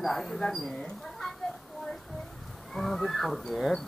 talaga, ito lang eh. 140. 140?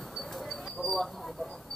Pabawas mo.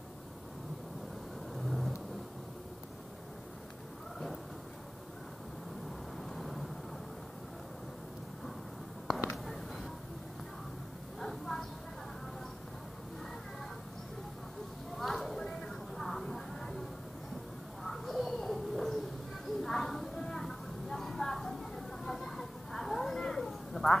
Diba?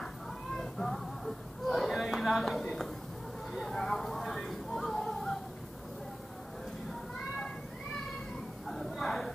Last call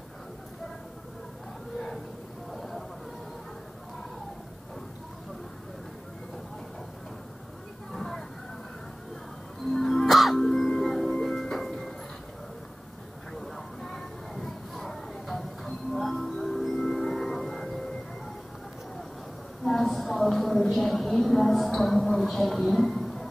for check-in, last call for check-in.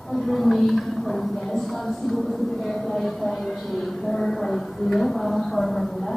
Underway for guests, ang Cebu Pacific Air Flight 5J450 bound for Manila.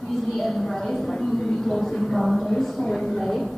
Please be advised that we will be closing counters for flight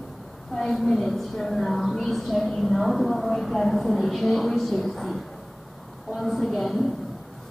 five minutes from now. Please check in now to avoid cancellation reserved seat. Once again,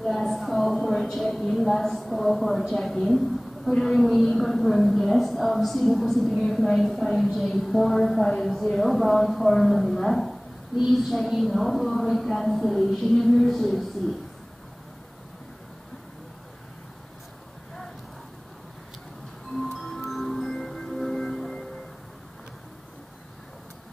Last call for check-in, last call for check-in. For the remaining confirmed guests of Cebu Pacific Flight 5J450 bound for Manila, please check in now to avoid cancellation of your reserved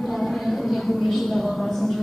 Good afternoon to the information of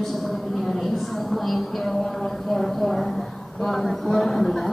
all passengers of Philippine Airlines on flight Air 1144 bound for Manila.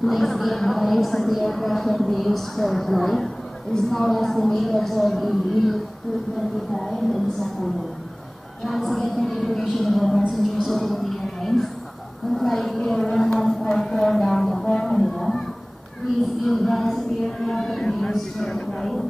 Please be advised that the aircraft that we use for flight is now estimated to be 225 in Sakuna. Once again, for the information passengers of Philippine Airlines on flight Air 1144 bound for Manila. Please be advised that the aircraft that we use for flight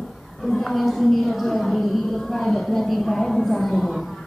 is now estimated to be Eagle Flight at 25 this afternoon.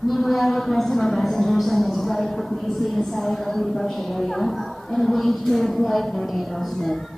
Meanwhile, request to our passengers on this flight to please stay inside of the departure area and wait for your flight announcement.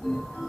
Thank